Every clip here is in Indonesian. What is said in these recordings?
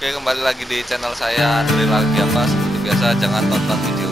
Oke kembali lagi di channel saya dari lagi. Apa seperti biasa jangan tonton video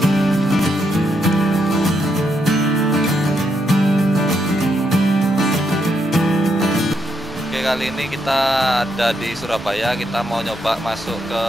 Oke kali ini kita ada di Surabaya. Kita mau nyoba masuk ke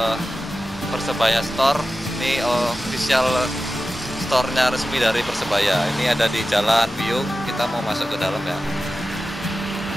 Persebaya Store. Ini official store-nya resmi dari Persebaya. Ini ada di Jalan Biung. Kita mau masuk ke dalam ya.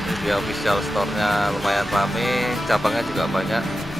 Ini dia official store-nya. Lumayan rame. Cabangnya juga banyak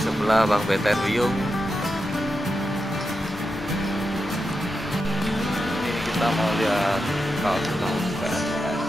sebelah Bang Beten Biung ini kita mau lihat kaos-kaos PSS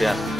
Ayo.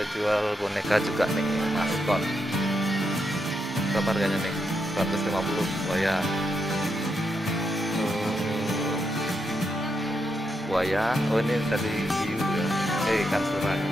Ada jual boneka juga nih maskot berapa harganya nih? 150 buaya Oh, buaya oh ini tadi hiu ya. Eh ikan sekali.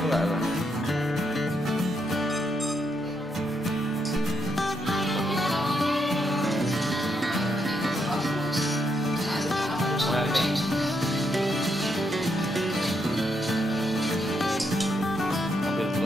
Enggak lah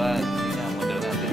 ambil dua ini yang model nanti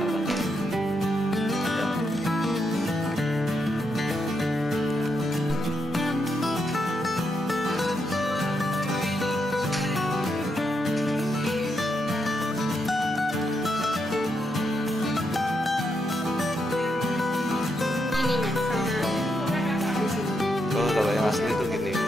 sini oh kalau yang asli itu gini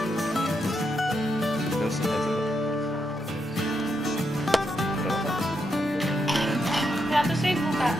seratus ribu kak.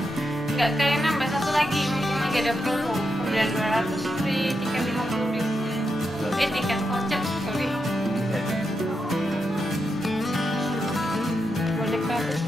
Nggak kayak nambah satu lagi mumpung lagi ada promo pembelian dua ratus free tiket lima puluh ribu. Eh tiket voucher sorry. Boleh gratis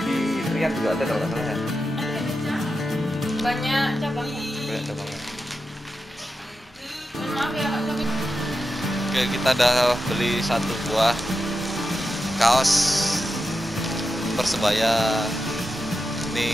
di Riyadh juga ada kalau nggak salah ya? Banyak cabangnya banyak cabangnya. Maaf ya kak tapi Oke, kita udah beli satu buah kaos Persebaya. Ini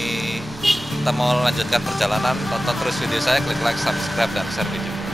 kita mau lanjutkan perjalanan. Tonton terus video saya, klik like, subscribe, dan share video.